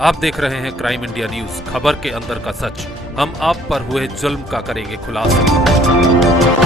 आप देख रहे हैं क्राइम इंडिया न्यूज़, खबर के अंदर का सच। हम आप पर हुए जुल्म का करेंगे खुलासा।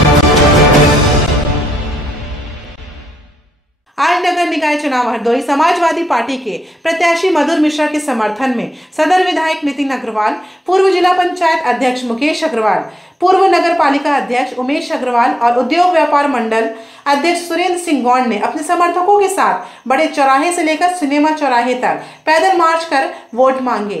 आज नगर निकाय चुनाव हरदोई समाजवादी पार्टी के प्रत्याशी मधुर मिश्रा के समर्थन में सदर विधायक नितिन अग्रवाल, पूर्व जिला पंचायत अध्यक्ष मुकेश अग्रवाल, पूर्व नगर पालिका अध्यक्ष उमेश अग्रवाल और उद्योग व्यापार मंडल अध्यक्ष सुरेंद्र सिंह गौंड ने अपने समर्थकों के साथ बड़े चौराहे से लेकर सिनेमा चौराहे तक पैदल मार्च कर वोट मांगे।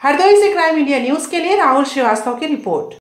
हरदोई से क्राइम इंडिया न्यूज़ के लिए राहुल श्रीवास्तव की रिपोर्ट।